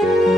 you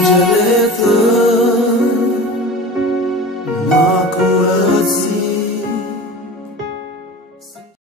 Angelita, Marco.